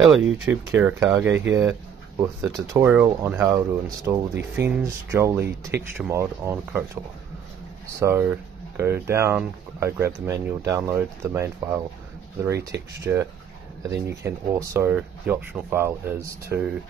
Hello YouTube, Kirakage here with the tutorial on how to install the Fens Jolee texture mod on KOTOR. So go down, I grab the manual, download the main file, the retexture, and then you can also, the optional file is to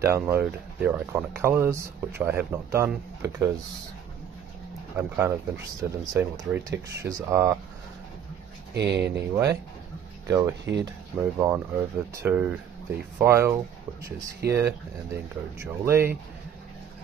download their iconic colors, which I have not done because I'm kind of interested in seeing what the retextures are anyway go ahead, move on over to the file, which is here, and then go Jolee,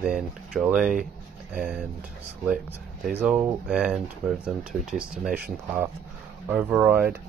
then Jolee, and select these all, and move them to destination path override,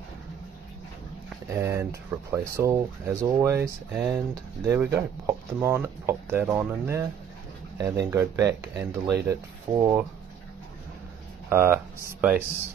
and replace all as always, and there we go, pop them on, pop that on in there, and then go back and delete it for uh, space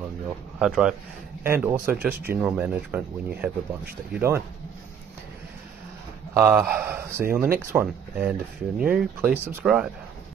on your hard drive and also just general management when you have a bunch that you're doing. Uh, see you on the next one, and if you're new, please subscribe.